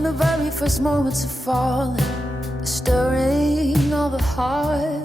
And the very first moments of falling, stirring of the heart.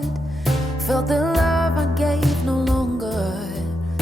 Felt the love I gave no longer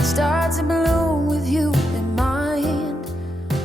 starts to bloom with you in mind.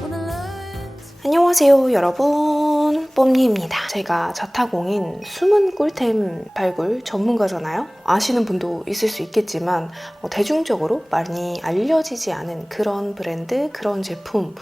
When I learned 안녕하세요 여러분 뽐니입니다 제가 자타공인 숨은 꿀템 발굴 전문가잖아요 아시는 분도 있을 수 있겠지만 어, 대중적으로 많이 알려지지 않은 그런 브랜드 그런 제품을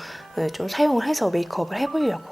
좀 사용을 해서 메이크업을 해보려고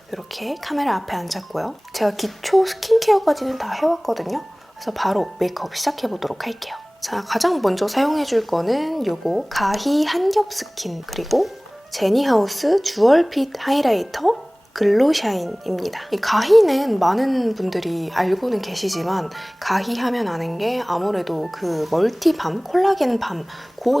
이렇게 카메라 앞에 앉았고요. 제가 기초 스킨케어까지는 다 해왔거든요. 그래서 바로 메이크업 시작해 보도록 할게요. 자 가장 먼저 사용해 줄 거는 요거 가히 한겹 스킨 그리고 제니하우스 주얼핏 하이라이터 글로샤인입니다. 이 가히는 많은 분들이 알고는 계시지만 가히 하면 아는 게 아무래도 그 멀티밤, 콜라겐 밤, 그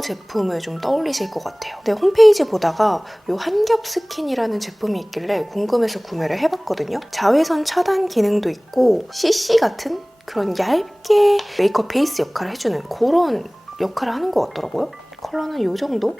제품을 좀 떠올리실 것 같아요. 근데 홈페이지 보다가 이 한겹 스킨이라는 제품이 있길래 궁금해서 구매를 해봤거든요. 자외선 차단 기능도 있고 CC 같은 그런 얇게 메이크업 베이스 역할을 해주는 그런 역할을 하는 것 같더라고요. 컬러는 이 정도?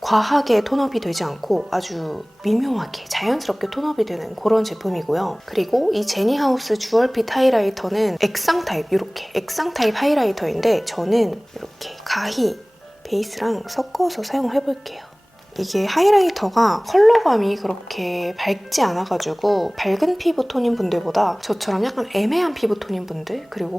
과하게 톤업이 되지 않고 아주 미묘하게 자연스럽게 톤업이 되는 그런 제품이고요. 그리고 이 제니하우스 주얼핏 하이라이터는 액상 타입, 이렇게 액상 타입 하이라이터인데 저는 이렇게 가히 베이스랑 섞어서 사용을 해볼게요. 이게 하이라이터가 컬러감이 그렇게 밝지 않아가지고 밝은 피부톤인 분들보다 저처럼 약간 애매한 피부톤인 분들 그리고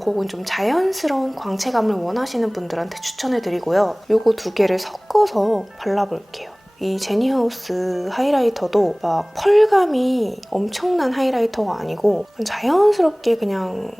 혹은 좀 자연스러운 광채감을 원하시는 분들한테 추천해드리고요. 요거 두 개를 섞어서 발라볼게요. 이 제니하우스 하이라이터도 막 펄감이 엄청난 하이라이터가 아니고 자연스럽게 그냥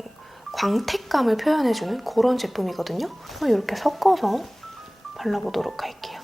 광택감을 표현해주는 그런 제품이거든요. 이렇게 섞어서 발라보도록 할게요.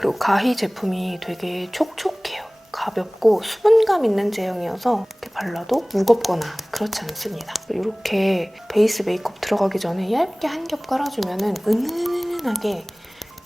그리고 가히 제품이 되게 촉촉해요. 가볍고 수분감 있는 제형이어서 이렇게 발라도 무겁거나 그렇지 않습니다. 이렇게 베이스 메이크업 들어가기 전에 얇게 한 겹 깔아주면 은은하게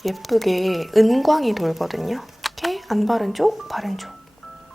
예쁘게 은광이 돌거든요. 이렇게 안 바른 쪽, 바른 쪽.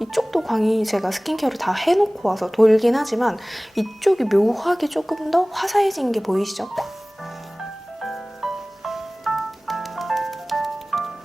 이쪽도 광이 제가 스킨케어를 다 해놓고 와서 돌긴 하지만 이쪽이 묘하게 조금 더 화사해진 게 보이시죠?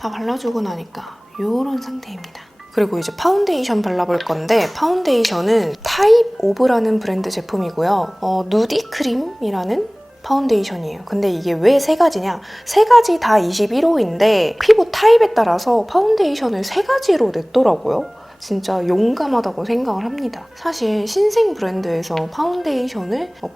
다 발라주고 나니까 이런 상태입니다. 그리고 이제 파운데이션 발라볼 건데 파운데이션은 타입 오브라는 브랜드 제품이고요. 어, 누디 크림이라는 파운데이션이에요. 근데 이게 왜 세 가지냐? 세 가지 다 21호인데 피부 타입에 따라서 파운데이션을 세 가지로 냈더라고요. 진짜 용감하다고 생각을 합니다. 사실 신생 브랜드에서 파운데이션을 어,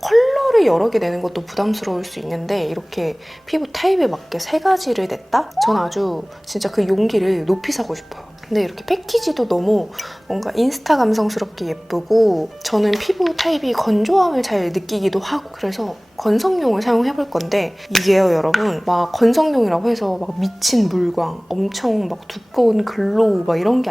컬러를 여러 개 내는 것도 부담스러울 수 있는데 이렇게 피부 타입에 맞게 세 가지를 냈다? 전 아주 진짜 그 용기를 높이 사고 싶어요. 근데 이렇게 패키지도 너무 뭔가 인스타 감성스럽게 예쁘고 저는 피부 타입이 건조함을 잘 느끼기도 하고 그래서 건성용을 사용해 볼 건데 이게요 여러분 막 건성용이라고 해서 막 미친 물광 엄청 막 두꺼운 글로우 막 이런 게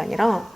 아니라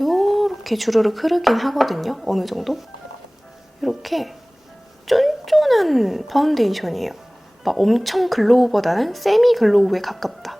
요렇게 주르륵 흐르긴 하거든요 어느 정도 이렇게 쫀쫀한 파운데이션이에요 막 엄청 글로우보다는 세미 글로우에 가깝다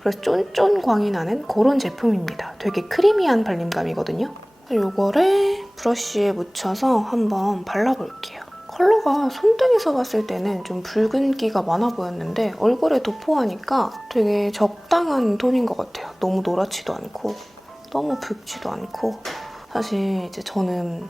그래서 쫀쫀 광이 나는 그런 제품입니다. 되게 크리미한 발림감이거든요. 이거를 브러쉬에 묻혀서 한번 발라볼게요. 컬러가 손등에서 봤을 때는 좀 붉은기가 많아 보였는데 얼굴에 도포하니까 되게 적당한 톤인 것 같아요. 너무 노랗지도 않고 너무 붉지도 않고 사실 이제 저는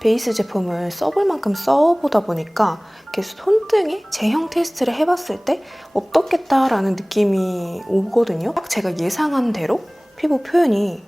베이스 제품을 써볼 만큼 써보다 보니까 이렇게 손등에 제형 테스트를 해봤을 때 어떻겠다라는 느낌이 오거든요. 딱 제가 예상한 대로 피부 표현이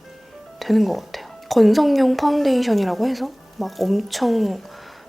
되는 것 같아요. 건성용 파운데이션이라고 해서 막 엄청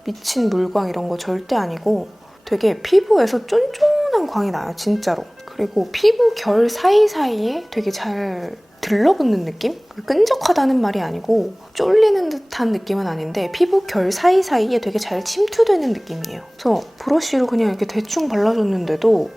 미친 물광 이런 거 절대 아니고 되게 피부에서 쫀쫀한 광이 나요, 진짜로. 그리고 피부 결 사이사이에 되게 잘 들러붙는 느낌? 그 끈적하다는 말이 아니고 쫄리는 듯한 느낌은 아닌데 피부 결 사이사이에 되게 잘 침투되는 느낌이에요. 그래서 브러쉬로 그냥 이렇게 대충 발라줬는데도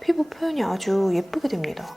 피부 표현이 아주 예쁘게 됩니다.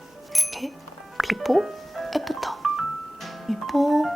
이렇게 비포, 애프터, 비포,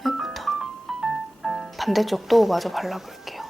애프터. 반대쪽도 마저 발라볼게요.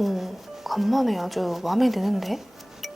음, 간만에 아주 마음에 드는데?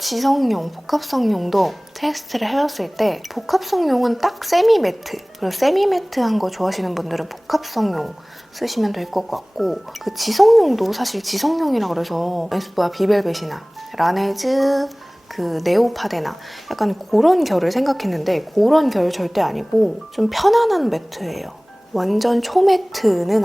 지성용, 복합성용도 테스트를 해봤을 때 복합성용은 딱 세미 매트 그리고 세미 매트한 거 좋아하시는 분들은 복합성용 쓰시면 될 것 같고 그 지성용도 사실 지성용이라 그래서 에스쁘아 비벨벳이나 라네즈 그 네오파데나 약간 그런 결을 생각했는데 그런 결 절대 아니고 좀 편안한 매트예요. 완전 초매트는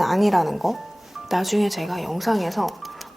아니라는 거. 나중에 제가 영상에서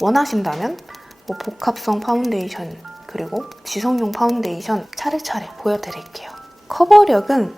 원하신다면 뭐 복합성 파운데이션 그리고 지성용 파운데이션 차례차례 보여드릴게요. 커버력은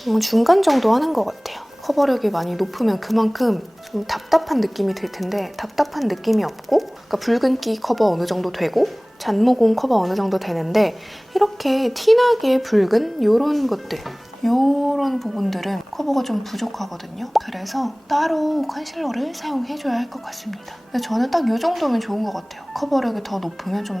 음, 중간 정도 하는 것 같아요. 커버력이 많이 높으면 그만큼 좀 답답한 느낌이 들 텐데 답답한 느낌이 없고 그러니까 붉은기 커버 어느 정도 되고 잔모공 커버 어느 정도 되는데 이렇게 티나게 붉은 이런 것들 이런 부분들은 커버가 좀 부족하거든요. 그래서 따로 컨실러를 사용해줘야 할 것 같습니다. 근데 저는 딱 이 정도면 좋은 것 같아요. 커버력이 더 높으면 좀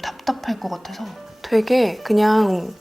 답답할 것 같아서 되게 그냥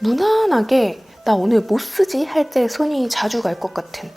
무난하게 나 오늘 못 쓰지 할 때 손이 자주 갈 것 같은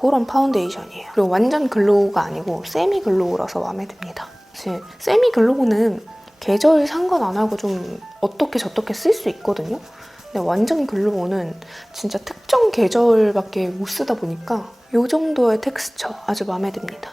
그런 파운데이션이에요. 그리고 완전 글로우가 아니고 세미 글로우라서 마음에 듭니다. 사실 세미 글로우는 계절 상관 안 하고 좀 어떻게 저떻게 쓸 수 있거든요. 근데 완전 글로우는 진짜 특정 계절밖에 못 쓰다 보니까 이 정도의 텍스처 아주 마음에 듭니다.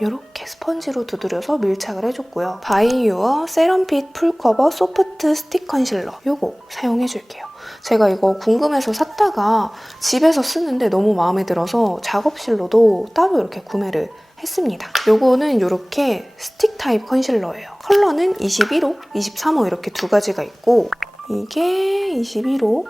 이렇게 스펀지로 두드려서 밀착을 해줬고요. 바이유어 세럼핏 풀커버 소프트 스틱 컨실러 이거 사용해줄게요. 제가 이거 궁금해서 샀다가 집에서 쓰는데 너무 마음에 들어서 작업실로도 따로 이렇게 구매를 했습니다. 요거는 이렇게 스틱 타입 컨실러예요. 컬러는 21호, 23호 이렇게 두 가지가 있고 이게 21호,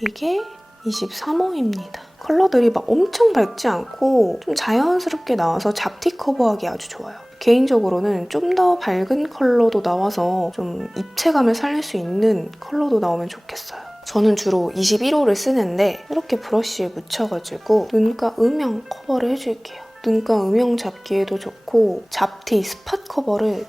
이게 23호입니다. 컬러들이 막 엄청 밝지 않고 좀 자연스럽게 나와서 잡티 커버하기 아주 좋아요. 개인적으로는 좀 더 밝은 컬러도 나와서 좀 입체감을 살릴 수 있는 컬러도 나오면 좋겠어요. 저는 주로 21호를 쓰는데 이렇게 브러쉬에 묻혀가지고 눈가 음영 커버를 해줄게요. 눈가 음영 잡기에도 좋고 잡티 스팟 커버를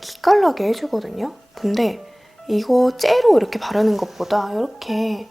기깔나게 해주거든요. 근데 이거 째로 이렇게 바르는 것보다 이렇게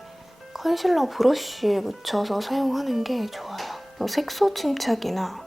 컨실러 브러쉬에 묻혀서 사용하는 게 좋아요. 색소 침착이나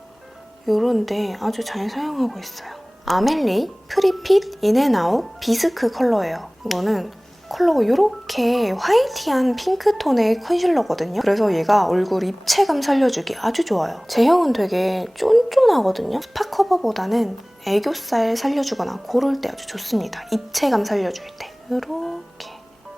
이런데 아주 잘 사용하고 있어요. 아멜리 프리핏 인앤아웃 비스크 컬러예요. 이거는 컬러가 이렇게 화이티한 핑크톤의 컨실러거든요. 그래서 얘가 얼굴 입체감 살려주기 아주 좋아요. 제형은 되게 쫀쫀하거든요. 스파 커버보다는 애교살 살려주거나 그럴 때 아주 좋습니다. 입체감 살려줄 때. 이렇게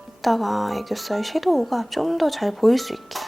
이따가 애교살 섀도우가 좀 더 잘 보일 수 있게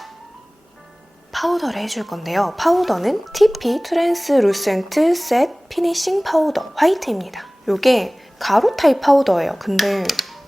파우더를 해줄 건데요. 파우더는 TP 트랜스루센트 셋 피니싱 파우더 화이트입니다. 이게 가루 타입 파우더예요. 근데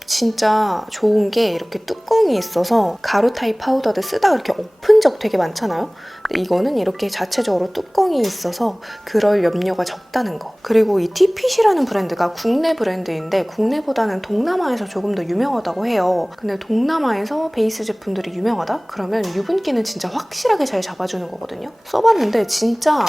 진짜 좋은 게 이렇게 뚜껑이 있어서 가루 타입 파우더를 쓰다가 이렇게 엎은 적 되게 많잖아요. 근데 이거는 이렇게 자체적으로 뚜껑이 있어서 그럴 염려가 적다는 거. 그리고 이 티핏이라는 브랜드가 국내 브랜드인데 국내보다는 동남아에서 조금 더 유명하다고 해요. 근데 동남아에서 베이스 제품들이 유명하다? 그러면 유분기는 진짜 확실하게 잘 잡아주는 거거든요. 써봤는데 진짜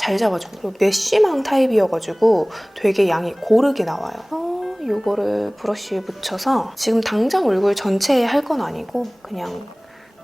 잘 잡아줘요. 그리고 메쉬망 타입이어가지고 되게 양이 고르게 나와요. 어, 이거를 브러쉬에 묻혀서 지금 당장 얼굴 전체에 할 건 아니고 그냥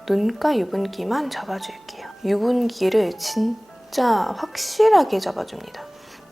눈가 유분기만 잡아줄게요. 유분기를 진짜 확실하게 잡아줍니다.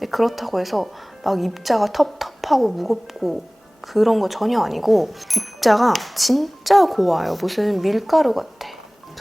그렇다고 해서 막 입자가 텁텁하고 무겁고 그런 거 전혀 아니고 입자가 진짜 고와요. 무슨 밀가루 같아.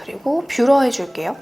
그리고 뷰러 해줄게요.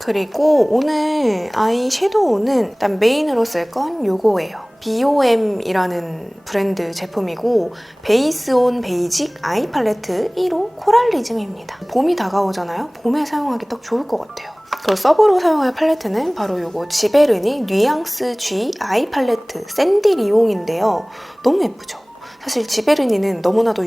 그리고 오늘 아이 섀도우는 일단 메인으로 쓸 건 요거예요. BOM이라는 브랜드 제품이고 베이스 온 베이직 아이 팔레트 1호 코랄리즘입니다. 봄이 다가오잖아요. 봄에 사용하기 딱 좋을 것 같아요. 그 서브로 사용할 팔레트는 바로 요거 지베르니 뉘앙스 G 아이 팔레트 샌디 리용인데요. 너무 예쁘죠? 사실 지베르니는 너무나도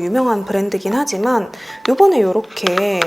유명한 브랜드긴 하지만 요번에 이렇게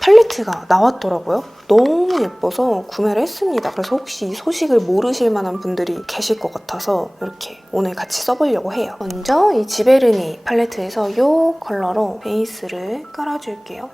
팔레트가 나왔더라고요. 너무 예뻐서 구매를 했습니다. 그래서 혹시 이 소식을 모르실 만한 분들이 계실 것 같아서 이렇게 오늘 같이 써보려고 해요. 먼저 이 지베르니 팔레트에서 이 컬러로 베이스를 깔아줄게요.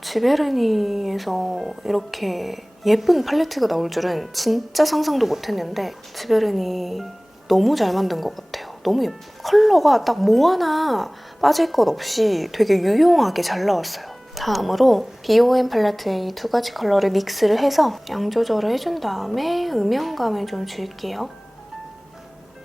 지베르니에서 이렇게 예쁜 팔레트가 나올 줄은 진짜 상상도 못했는데 지베르니 너무 잘 만든 것 같아요. 너무 예뻐. 컬러가 딱 뭐 하나 빠질 것 없이 되게 유용하게 잘 나왔어요. 다음으로 BOM 팔레트의 이 두 가지 컬러를 믹스를 해서 양 조절을 해준 다음에 음영감을 좀 줄게요.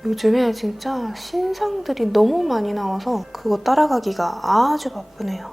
요즘에 진짜 신상들이 너무 많이 나와서 그거 따라가기가 아주 바쁘네요.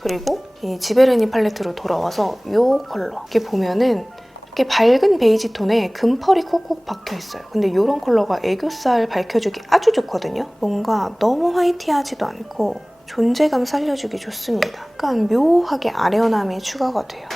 그리고 이 지베르니 팔레트로 돌아와서 이 컬러. 이렇게 보면은 이렇게 밝은 베이지 톤에 금펄이 콕콕 박혀 있어요. 근데 이런 컬러가 애교살 밝혀주기 아주 좋거든요. 뭔가 너무 화이티하지도 않고 존재감 살려주기 좋습니다. 약간 묘하게 아련함이 추가가 돼요.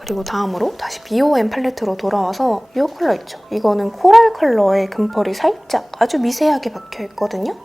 그리고 다음으로 다시 BOM 팔레트로 돌아와서 이 컬러 있죠. 이거는 코랄 컬러의 금펄이 살짝 아주 미세하게 박혀 있거든요.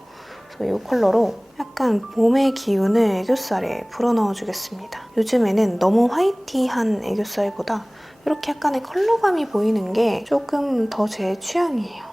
그래서 이 컬러로 약간 봄의 기운을 애교살에 불어넣어 주겠습니다. 요즘에는 너무 화이티한 애교살보다 이렇게 약간의 컬러감이 보이는 게 조금 더 제 취향이에요.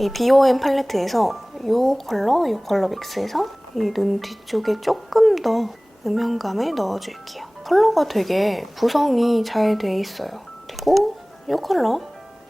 이 BOM 팔레트에서 이 컬러, 이 컬러 믹스해서 이 눈 뒤쪽에 조금 더 음영감을 넣어줄게요. 컬러가 되게 구성이 잘 돼 있어요. 그리고 이 컬러,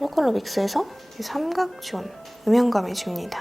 이 컬러 믹스해서 이 삼각존 음영감을 줍니다.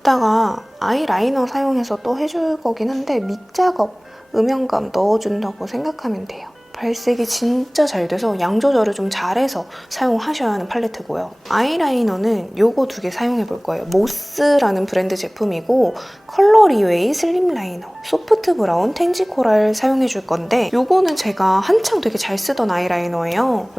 이따가 아이라이너 사용해서 또 해줄 거긴 한데 밑작업 음영감 넣어준다고 생각하면 돼요. 발색이 진짜 잘 돼서 양 조절을 좀 잘해서 사용하셔야 하는 팔레트고요. 아이라이너는 요거 두 개 사용해 볼 거예요. 모스라는 브랜드 제품이고 컬러리웨이 슬림 라이너, 소프트 브라운 텐지 코랄 사용해 줄 건데 요거는 제가 한창 되게 잘 쓰던 아이라이너예요.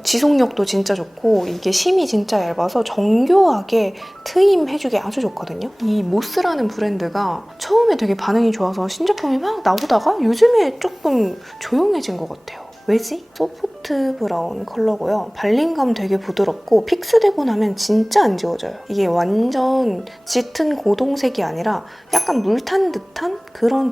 지속력도 진짜 좋고 이게 심이 진짜 얇아서 정교하게 트임 해주기 아주 좋거든요. 이 모스라는 브랜드가 처음에 되게 반응이 좋아서 신제품이 막 나오다가 요즘에 조금 조용해진 것 같아요. 왜지? 소프트 브라운 컬러고요. 발림감 되게 부드럽고 픽스되고 나면 진짜 안 지워져요. 이게 완전 짙은 고동색이 아니라 약간 물탄 듯한 그런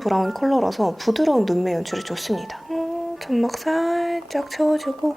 브라운 컬러라서 부드러운 눈매 연출이 좋습니다. 음, 점막 살짝 채워주고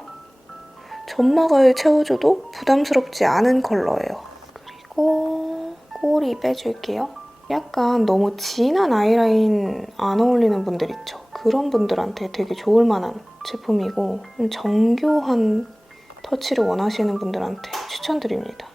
점막을 채워줘도 부담스럽지 않은 컬러예요. 그리고 꼬리 빼줄게요. 약간 너무 진한 아이라인 안 어울리는 분들 있죠. 그런 분들한테 되게 좋을 만한 제품이고 좀 정교한 터치를 원하시는 분들한테 추천드립니다.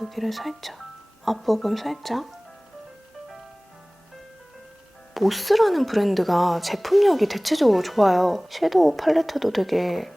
여기를 살짝, 앞부분 살짝 모스라는 브랜드가 제품력이 대체적으로 좋아요. 섀도우 팔레트도 되게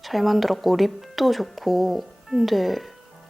잘 만들었고 립도 좋고 근데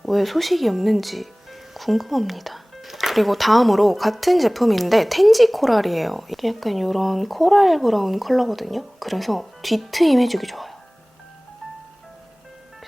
왜 소식이 없는지 궁금합니다. 그리고 다음으로 같은 제품인데 텐지 코랄이에요. 이게 약간 이런 코랄 브라운 컬러거든요. 그래서 뒤트임 해주기 좋아요.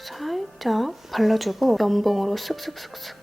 살짝 발라주고 면봉으로 쓱쓱쓱쓱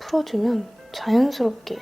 풀어주면 자연스럽게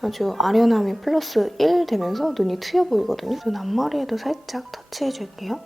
아주 아련함이 플러스 1 되면서 눈이 트여 보이거든요. 눈 앞머리에도 살짝 터치해줄게요.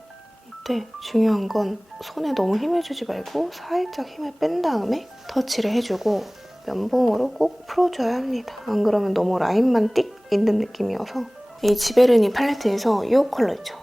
이때 중요한 건 손에 너무 힘을 주지 말고 살짝 힘을 뺀 다음에 터치를 해주고 면봉으로 꼭 풀어줘야 합니다. 안 그러면 너무 라인만 띡 있는 느낌이어서 이 지베르니 팔레트에서 이 컬러 있죠?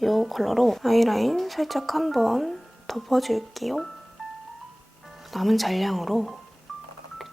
이 컬러로 아이라인 살짝 한번 덮어줄게요. 남은 잔량으로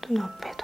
눈 앞에도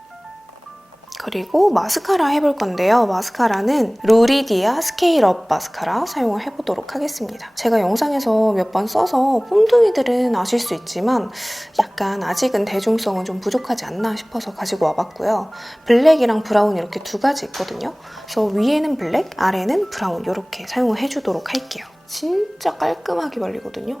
그리고 마스카라 해볼 건데요. 마스카라는 루리디아 스케일업 마스카라 사용을 해보도록 하겠습니다. 제가 영상에서 몇 번 써서 뽕둥이들은 아실 수 있지만 약간 아직은 대중성은 좀 부족하지 않나 싶어서 가지고 와봤고요. 블랙이랑 브라운 이렇게 두 가지 있거든요. 그래서 위에는 블랙, 아래는 브라운 이렇게 사용을 해주도록 할게요. 진짜 깔끔하게 발리거든요.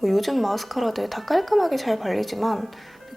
뭐 요즘 마스카라들 다 깔끔하게 잘 발리지만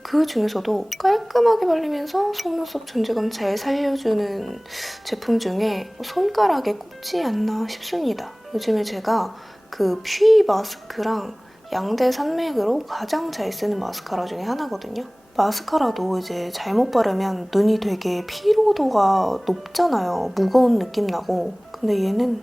그 중에서도 깔끔하게 발리면서 속눈썹 존재감 잘 살려주는 제품 중에 손가락에 꼽지 않나 싶습니다. 요즘에 제가 그 퓨이 마스크랑 양대 산맥으로 가장 잘 쓰는 마스카라 중에 하나거든요. 마스카라도 이제 잘못 바르면 눈이 되게 피로도가 높잖아요. 무거운 느낌 나고. 근데 얘는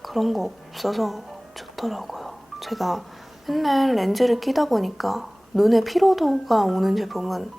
그런 거 없어서 좋더라고요. 제가 맨날 렌즈를 끼다 보니까 눈에 피로도가 오는 제품은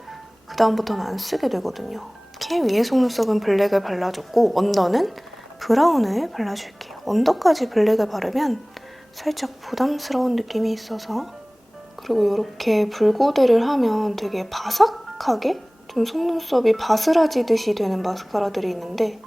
그다음부터는 안 쓰게 되거든요. 이렇게 위에 속눈썹은 블랙을 발라줬고 언더는 브라운을 발라줄게요. 언더까지 블랙을 바르면 살짝 부담스러운 느낌이 있어서 그리고 이렇게 붉고대를 하면 되게 바삭하게 좀 속눈썹이 바스라지듯이 되는 마스카라들이 있는데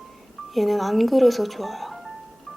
얘는 안 그래서 좋아요.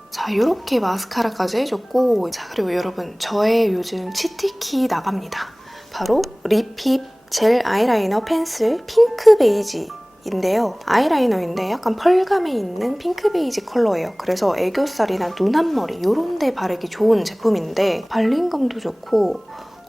자, 이렇게 마스카라까지 해줬고 자, 그리고 여러분 저의 요즘 치트키 나갑니다. 바로 리핍 젤 아이라이너 펜슬 핑크 베이지 인데요. 아이라이너인데 약간 펄감에 있는 핑크 베이지 컬러예요. 그래서 애교살이나 눈 앞머리 이런 데 바르기 좋은 제품인데 발림감도 좋고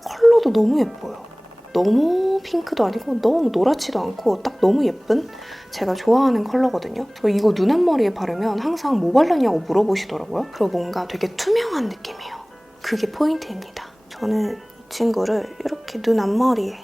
컬러도 너무 예뻐요. 너무 핑크도 아니고 너무 노랗지도 않고 딱 너무 예쁜 제가 좋아하는 컬러거든요. 저 이거 눈 앞머리에 바르면 항상 뭐 발랐냐고 물어보시더라고요. 그리고 뭔가 되게 투명한 느낌이에요. 그게 포인트입니다. 저는 친구를 이렇게 눈 앞머리에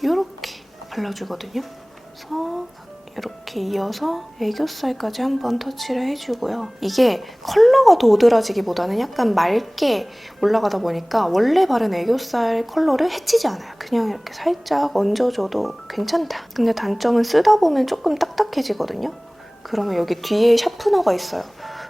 이렇게 발라주거든요. 그래서 이렇게 이어서 애교살까지 한번 터치를 해주고요. 이게 컬러가 도드라지기보다는 약간 맑게 올라가다 보니까 원래 바른 애교살 컬러를 해치지 않아요. 그냥 이렇게 살짝 얹어줘도 괜찮다. 근데 단점은 쓰다 보면 조금 딱딱해지거든요. 그러면 여기 뒤에 샤프너가 있어요.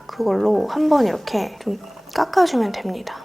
그걸로 한번 이렇게 좀 깎아주면 됩니다.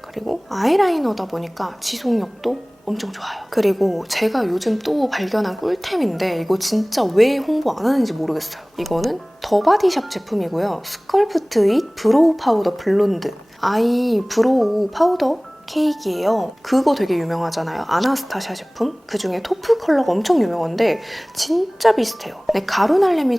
그리고 아이라이너다 보니까 지속력도 엄청 좋아요. 그리고 제가 요즘 또 발견한 꿀템인데 이거 진짜 왜 홍보 안 하는지 모르겠어요. 이거는 더바디샵 제품이고요. 스컬프트 잇 브로우 파우더 블론드. 아이 브로우 파우더 케이크예요. 그거 되게 유명하잖아요. 아나스타샤 제품. 그 중에 토프 컬러가 엄청 유명한데 진짜 비슷해요. 근데 가루 날림이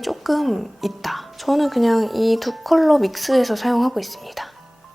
조금 있다. 저는 그냥 이 두 컬러 믹스해서 사용하고 있습니다.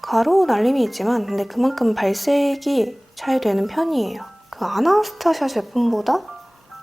가루 날림이 있지만 근데 그만큼 발색이 잘 되는 편이에요. 그 아나스타샤 제품보다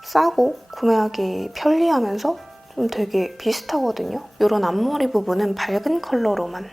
싸고 구매하기 편리하면서 좀 되게 비슷하거든요. 이런 앞머리 부분은 밝은 컬러로만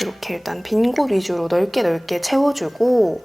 이렇게 일단 빈 곳 위주로 넓게 넓게 채워주고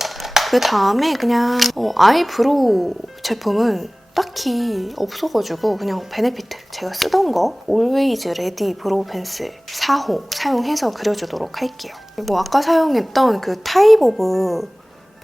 그 다음에 그냥 어, 아이브로우 제품은 딱히 없어가지고 그냥 베네피트 제가 쓰던 거 Always Ready 브로우 펜슬 4호 사용해서 그려주도록 할게요. 그리고 아까 사용했던 그 타입 오브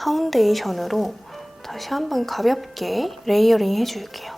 파운데이션으로 다시 한번 가볍게 레이어링 해줄게요.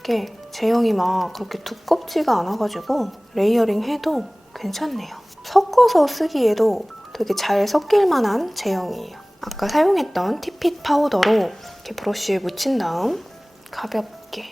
이게 제형이 막 그렇게 두껍지가 않아가지고 레이어링 해도 괜찮네요. 섞어서 쓰기에도 되게 잘 섞일 만한 제형이에요. 아까 사용했던 티핏 파우더로 이렇게 브러쉬에 묻힌 다음 가볍게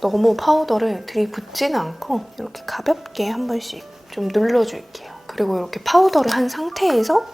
너무 파우더를 들이붓지는 않고 이렇게 가볍게 한 번씩 좀 눌러줄게요. 그리고 이렇게 파우더를 한 상태에서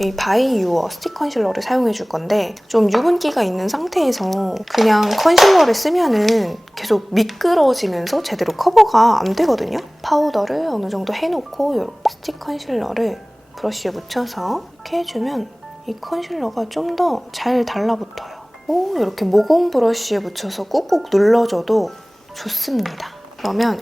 이 바이유어 스틱 컨실러를 사용해 줄 건데 좀 유분기가 있는 상태에서 그냥 컨실러를 쓰면은 계속 미끄러지면서 제대로 커버가 안 되거든요. 파우더를 어느 정도 해놓고 이렇게 스틱 컨실러를 브러쉬에 묻혀서 이렇게 해주면 이 컨실러가 좀 더 잘 달라붙어요. 오, 이렇게 모공 브러쉬에 묻혀서 꾹꾹 눌러줘도 좋습니다. 그러면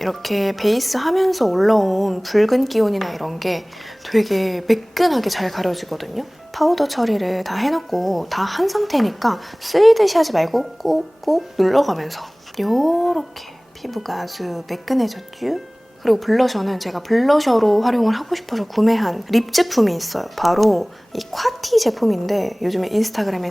이렇게 베이스 하면서 올라온 붉은 기운이나 이런 게 되게 매끈하게 잘 가려지거든요. 파우더 처리를 다 해놓고 다 한 상태니까 쓰이듯이 하지 말고 꾹꾹 눌러가면서 이렇게 피부가 아주 매끈해졌죠? 그리고 블러셔는 제가 블러셔로 활용을 하고 싶어서 구매한 립 제품이 있어요. 바로 이 콰티 제품인데 요즘에 인스타그램에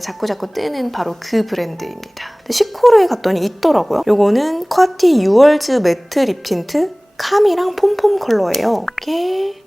자꾸자꾸 뜨는 바로 그 브랜드입니다. 근데 시코르에 갔더니 있더라고요. 요거는 콰티 유월즈 매트 립 틴트 카미랑 폼폼 컬러예요. 이게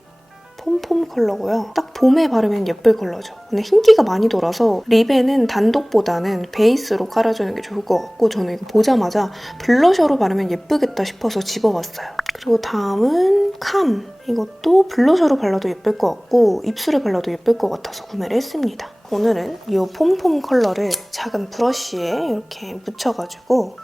폼폼 컬러고요. 딱 봄에 바르면 예쁠 컬러죠. 근데 흰기가 많이 돌아서 립에는 단독보다는 베이스로 깔아주는 게 좋을 것 같고 저는 이거 보자마자 블러셔로 바르면 예쁘겠다 싶어서 집어봤어요. 그리고 다음은 캄. 이것도 블러셔로 발라도 예쁠 것 같고 입술에 발라도 예쁠 것 같아서 구매를 했습니다. 오늘은 이 폼폼 컬러를 작은 브러쉬에 이렇게 묻혀가지고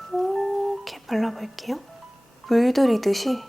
이렇게 발라볼게요. 물들이듯이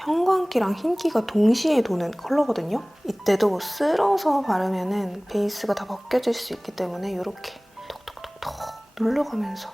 형광기랑 흰기가 동시에 도는 컬러거든요. 이때도 쓸어서 바르면 베이스가 다 벗겨질 수 있기 때문에 이렇게 톡톡톡톡 눌러가면서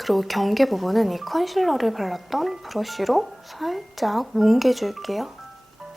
그리고 경계 부분은 이 컨실러를 발랐던 브러쉬로 살짝 뭉개줄게요.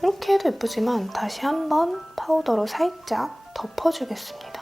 이렇게 해도 예쁘지만 다시 한번 파우더로 살짝 덮어주겠습니다.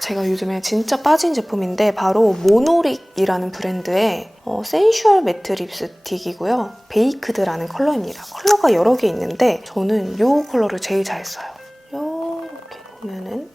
제가 요즘에 진짜 빠진 제품인데 바로 모노릭이라는 브랜드의 어, 센슈얼 매트 립스틱이고요. 베이크드라는 컬러입니다. 컬러가 여러 개 있는데 저는 이 컬러를 제일 잘 써요. 이렇게 보면은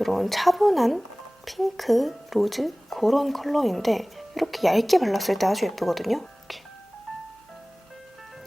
이런 차분한 핑크, 로즈 그런 컬러인데 이렇게 얇게 발랐을 때 아주 예쁘거든요. 이렇게.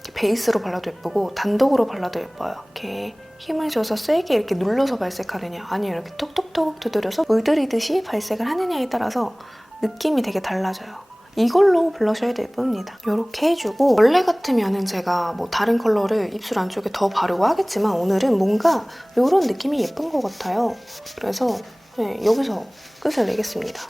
이렇게 베이스로 발라도 예쁘고 단독으로 발라도 예뻐요. 이렇게 힘을 줘서 세게 이렇게 눌러서 발색하느냐 아니면 이렇게 톡톡톡 두드려서 물들이듯이 발색을 하느냐에 따라서 느낌이 되게 달라져요. 이걸로 블러셔 해도 예쁩니다. 이렇게 해주고 원래 같으면은 제가 뭐 다른 컬러를 입술 안쪽에 더 바르고 하겠지만 오늘은 뭔가 이런 느낌이 예쁜 것 같아요. 그래서 네, 여기서 끝을 내겠습니다.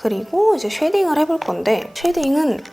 그리고 이제 쉐딩을 해볼 건데 쉐딩은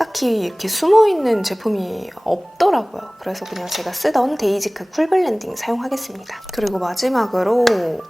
딱히 이렇게 숨어있는 제품이 없더라고요. 그래서 그냥 제가 쓰던 데이지크 쿨 블렌딩 사용하겠습니다. 그리고 마지막으로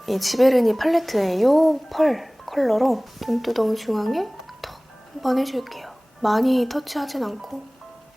이 지베르니 팔레트의 이 펄 컬러로 눈두덩이 중앙에 턱 한번 해줄게요. 많이 터치하진 않고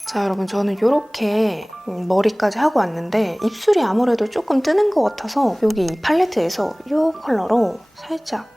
자 여러분 저는 이렇게 머리까지 하고 왔는데 입술이 아무래도 조금 뜨는 것 같아서 여기 이 팔레트에서 이 컬러로 살짝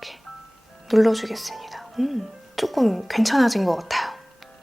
이렇게 눌러주겠습니다. 음, 조금 괜찮아진 것 같아요.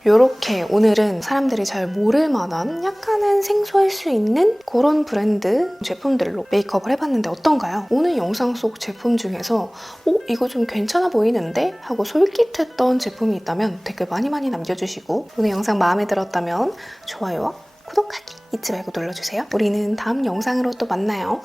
이렇게 오늘은 사람들이 잘 모를 만한 약간은 생소할 수 있는 그런 브랜드 제품들로 메이크업을 해봤는데 어떤가요? 오늘 영상 속 제품 중에서 어? 이거 좀 괜찮아 보이는데? 하고 솔깃했던 제품이 있다면 댓글 많이 많이 남겨주시고 오늘 영상 마음에 들었다면 좋아요와 구독하기 잊지 말고 눌러주세요. 우리는 다음 영상으로 또 만나요.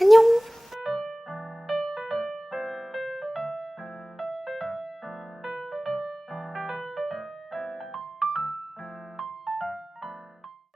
안녕!